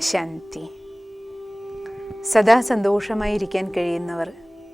ശാന്തി. സദാ സന്തോഷമായിരിക്കാൻ കഴിയുന്നവർ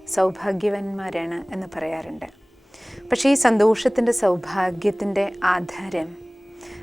സൗഭാഗ്യവാന്മാരാണ് എന്ന് പറയാറുണ്ട്. പക്ഷേ ഈ സന്തോഷത്തിന്റെ സൗഭാഗ്യത്തിന്റെ ആധാരം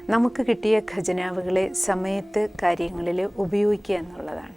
നമുക്ക് കിട്ടിയ ഖജനാവുകളെ സമയത്ത് കാര്യങ്ങളിൽ ഉപയോഗിക്കുക എന്നുള്ളതാണ്.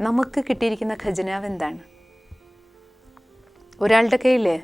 നമുക്ക് കിട്ടിയിരിക്കുന്ന ഖജനാവ് എന്താണ്? ഒരാളുടെ കയ്യിൽ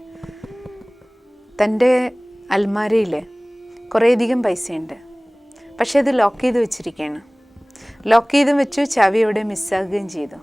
തന്റെ അൽമാരയിൽ കുറേയധികം പൈസയുണ്ട്. പക്ഷേ അത് ലോക്ക് ചെയ്ത് വെച്ചിരിക്കുകയാണ്. ലോക്ക് ചെയ്തും വെച്ചു ചാവി അവിടെ മിസ്സാകുകയും ചെയ്തു.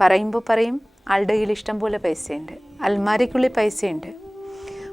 പറയുമ്പോൾ പറയും ആളുടെ കയ്യിൽ ഇഷ്ടം പോലെ പൈസയുണ്ട്. അൽമാരയ്ക്കുള്ളിൽ പൈസയുണ്ട്.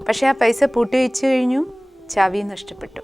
പക്ഷേ ആ പൈസ പൂട്ടി വെച്ച് കഴിഞ്ഞു ചാവി നഷ്ടപ്പെട്ടു.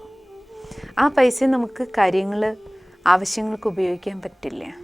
ആ പൈസ നമുക്ക് കാര്യങ്ങൾ ആവശ്യങ്ങൾക്ക് ഉപയോഗിക്കാൻ പറ്റില്ല.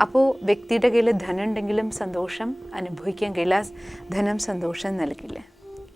അപ്പോൾ വ്യക്തിയുടെ കയ്യിൽ ധനം ഉണ്ടെങ്കിലും സന്തോഷം അനുഭവിക്കാൻ കഴിയില്ല ധനം സന്തോഷം നൽകില്ല.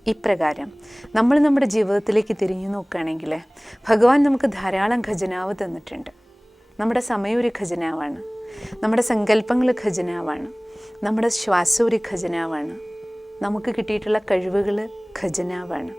ഇപ്രകാരം നമ്മൾ നമ്മുടെ ജീവിതത്തിലേക്ക് തിരിഞ്ഞു നോക്കുകയാണെങ്കിൽ ഭഗവാൻ നമുക്ക് ധാരാളം ഖജനാവ് തന്നിട്ടുണ്ട്. നമ്മുടെ സമയം ഒരു ഖജനാവാണ്. നമ്മുടെ സങ്കല്പങ്ങൾ ഖജനാവാണ്. നമ്മുടെ ശ്വാസം ഒരു ഖജനാവാണ്. നമുക്ക് കിട്ടിയിട്ടുള്ള കഴിവുകൾ ഖജനാവാണ്.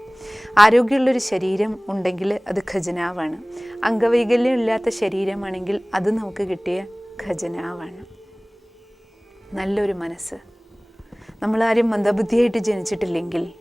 ആരോഗ്യമുള്ളൊരു ശരീരം ഉണ്ടെങ്കിൽ അത് ഖജനാവാണ്. അംഗവൈകല്യം ഇല്ലാത്ത ശരീരമാണെങ്കിൽ അത് നമുക്ക് കിട്ടിയ ഖജനാവാണ്. നല്ലൊരു മനസ്സ്. നമ്മളാരും മന്ദബുദ്ധിയായിട്ട് ജനിച്ചിട്ടില്ലെങ്കിൽ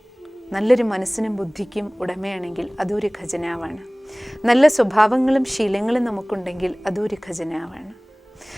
നല്ലൊരു മനസ്സിനും ബുദ്ധിക്കും ഉടമയാണെങ്കിൽ അതൊരു ഖജനാവാണ്. നല്ല സ്വഭാവങ്ങളും ശീലങ്ങളും നമുക്കുണ്ടെങ്കിൽ അതൊരു ഖജനാവാണ്.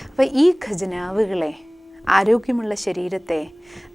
അപ്പോൾ ഈ ഖജനാവുകളെ ആരോഗ്യമുള്ള ശരീരത്തെ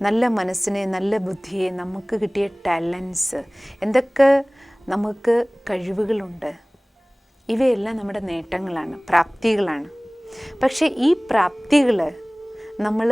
നല്ല മനസ്സിനെ നല്ല ബുദ്ധിയെ നമുക്ക് കിട്ടിയ ടാലൻസ് എന്തൊക്കെ നമുക്ക് കഴിവുകളുണ്ട് ഇവയെല്ലാം നമ്മുടെ നേട്ടങ്ങളാണ് പ്രാപ്തികളാണ്. പക്ഷേ ഈ പ്രാപ്തികൾ നമ്മൾ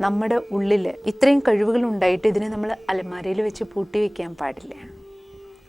നമ്മുടെ ഉള്ളിൽ ഇത്രയും കഴിവുകൾ ഉണ്ടായിട്ട് ഇതിനെ നമ്മൾ അലമാരയിൽ വെച്ച് പൂട്ടി വയ്ക്കാൻ പാടില്ല.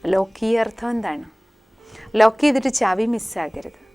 ലോക്ക് ഈ അർത്ഥം എന്താണ്? ലോക്ക് ചെയ്തിട്ട് ചാവി മിസ്സാകരുത്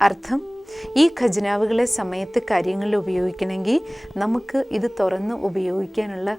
അർത്ഥം ഈ ഖജനാവുകളെ സമയത്ത് കാര്യങ്ങളിൽ ഉപയോഗിക്കണമെങ്കിൽ നമുക്ക് ഇത് തുറന്ന് ഉപയോഗിക്കാനുള്ള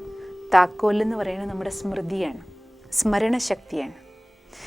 താക്കോലെന്ന് പറയുന്നത് നമ്മുടെ സ്മൃതിയാണ്. സ്മരണശക്തിയാണ്.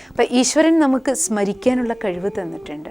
അപ്പം ഈശ്വരൻ നമുക്ക് സ്മരിക്കാനുള്ള കഴിവ് തന്നിട്ടുണ്ട്.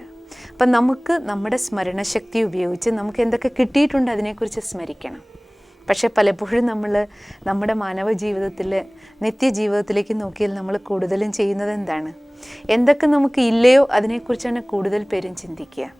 അപ്പം നമുക്ക് നമ്മുടെ സ്മരണശക്തി ഉപയോഗിച്ച് നമുക്ക് എന്തൊക്കെ കിട്ടിയിട്ടുണ്ട് അതിനെക്കുറിച്ച് സ്മരിക്കണം. പക്ഷെ പലപ്പോഴും നമ്മൾ നമ്മുടെ മാനവ ജീവിതത്തിൽ നിത്യജീവിതത്തിലേക്ക് നോക്കിയാൽ നമ്മൾ കൂടുതലും ചെയ്യുന്നത് എന്താണ്? എന്തൊക്കെ നമുക്ക് ഇല്ലയോ അതിനെക്കുറിച്ചാണ് കൂടുതൽ പേരും ചിന്തിക്കുക.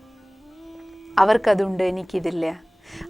അവർക്കതുണ്ട് എനിക്കിതില്ല.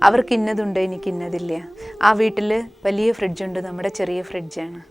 അവർക്ക് ഇന്നതുണ്ട് എനിക്ക് ഇന്നതില്ല ആ വീട്ടിൽ വലിയ ഫ്രിഡ്ജുണ്ട് നമ്മുടെ ചെറിയ ഫ്രിഡ്ജാണ്.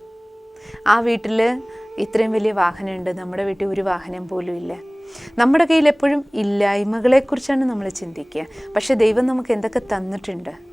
ആ വീട്ടിൽ ഇത്രയും വലിയ വാഹനമുണ്ട് നമ്മുടെ വീട്ടിൽ ഒരു വാഹനം പോലും ഇല്ല. നമ്മുടെ കയ്യിൽ എപ്പോഴും ഇല്ലായ്മകളെക്കുറിച്ചാണ് നമ്മൾ ചിന്തിക്കുക. പക്ഷേ ദൈവം നമുക്ക് എന്തൊക്കെ തന്നിട്ടുണ്ട്?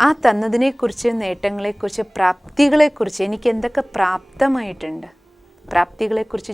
ആ തന്നതിനെക്കുറിച്ച് നേട്ടങ്ങളെക്കുറിച്ച് പ്രാപ്തികളെക്കുറിച്ച് എനിക്ക് എന്തൊക്കെ പ്രാപ്തമായിട്ടുണ്ട്? പ്രാപ്തികളെക്കുറിച്ച്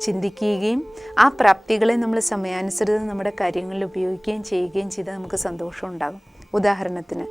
ചിന്തിക്കുകയും ആ പ്രാപ്തികളെ നമ്മൾ സമയാനുസൃതം നമ്മുടെ കാര്യങ്ങളിൽ ഉപയോഗിക്കുകയും ചെയ്യുകയും ചെയ്താൽ നമുക്ക് സന്തോഷം ഉണ്ടാകും. ഉദാഹരണത്തിന്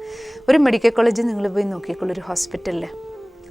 ഒരു മെഡിക്കൽ കോളേജ് നിങ്ങൾ പോയി നോക്കിക്കോളൂ ഒരു ഹോസ്പിറ്റലിൽ.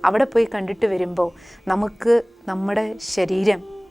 അവിടെ പോയി കണ്ടിട്ട് വരുമ്പോൾ നമുക്ക് നമ്മുടെ ശരീരം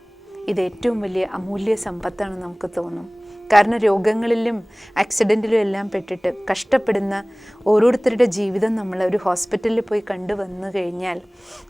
ഇത് ഏറ്റവും വലിയ അമൂല്യ സമ്പത്താണ് നമുക്ക് തോന്നും. കാരണം രോഗങ്ങളിലും ആക്സിഡന്റിലും എല്ലാം പെട്ടിട്ട് കഷ്ടപ്പെടുന്ന ഓരോരുത്തരുടെ ജീവിതം നമ്മൾ ഒരു ഹോസ്പിറ്റലിൽ പോയി കണ്ടു വന്നു കഴിഞ്ഞാൽ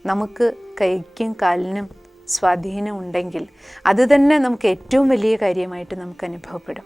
നമുക്ക് കൈക്കും കാലിനും സ്വാധീനം ഉണ്ടെങ്കിൽ അത് തന്നെ നമുക്ക് ഏറ്റവും വലിയ കാര്യമായിട്ട് നമുക്ക് അനുഭവപ്പെടും.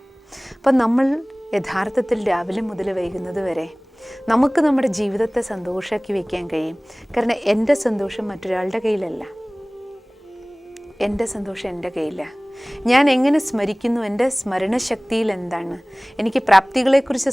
അപ്പം നമ്മൾ യഥാർത്ഥത്തിൽ രാവിലെ മുതൽ വൈകുന്നത് വരെ നമുക്ക് നമ്മുടെ ജീവിതത്തെ സന്തോഷമാക്കി വയ്ക്കാൻ കഴിയും. കാരണം എന്റെ സന്തോഷം മറ്റൊരാളുടെ കയ്യിലല്ല. എന്റെ സന്തോഷം എന്റെ കയ്യിലാണ് ഞാൻ എങ്ങനെ സ്മരിക്കുന്നു? എന്റെ സ്മരണശക്തിയിൽ എന്താണ്? എനിക്ക് പ്രാപ്തികളെക്കുറിച്ച്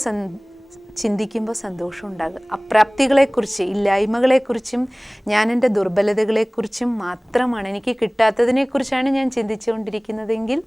ചിന്തിക്കുമ്പോൾ സന്തോഷം ഉണ്ടാകും. അപ്രാപ്തികളെക്കുറിച്ച് ഇല്ലായ്മകളെക്കുറിച്ചും ഞാൻ എന്റെ ദുർബലതകളെക്കുറിച്ചും മാത്രമാണ് എനിക്ക് കിട്ടാത്തതിനെക്കുറിച്ചാണ് ഞാൻ ചിന്തിച്ചുകൊണ്ടിരിക്കുന്നതെങ്കിൽ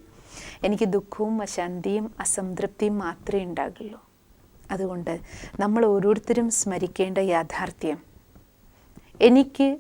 എനിക്ക് ദുഃഖവും അശാന്തിയും അസംതൃപ്തിയും മാത്രമേ ഉണ്ടാകുള്ളൂ. അതുകൊണ്ട് നമ്മൾ ഓരോരുത്തരും സ്മരിക്കേണ്ട യാഥാർത്ഥ്യം. എനിക്ക്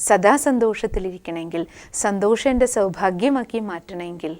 സദാ സന്തോഷത്തിലിരിക്കണമെങ്കിൽ സന്തോഷം എന്റെ സൗഭാഗ്യമാക്കി മാറ്റണമെങ്കിൽ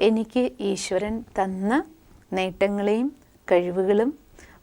എനിക്ക് ഈശ്വരൻ തന്ന നേട്ടങ്ങളെയും കഴിവുകളും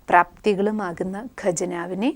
പ്രാപ്തികളുമാകുന്ന ഖജനാവിനെ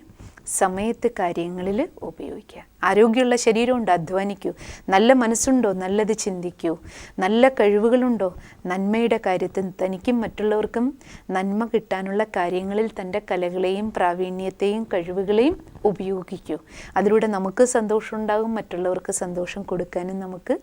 സമയത്ത് കാര്യങ്ങളിൽ ഉപയോഗിക്കുക. ആരോഗ്യമുള്ള ശരീരമുണ്ട് അധ്വാനിക്കൂ. നല്ല മനസ്സുണ്ടോ? നല്ലത് ചിന്തിക്കൂ. നല്ല കഴിവുകളുണ്ടോ? നന്മയുടെ കാര്യത്തിൽ തനിക്കും മറ്റുള്ളവർക്കും നന്മ കിട്ടാനുള്ള കാര്യങ്ങളിൽ തന്റെ കലകളെയും പ്രാവീണ്യത്തെയും കഴിവുകളെയും ഉപയോഗിക്കൂ. അതിലൂടെ നമുക്ക് സന്തോഷം ഉണ്ടാകും മറ്റുള്ളവർക്ക് സന്തോഷം കൊടുക്കാനും നമുക്ക്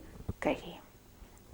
കഴിയും.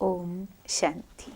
ഓം ശാന്തി.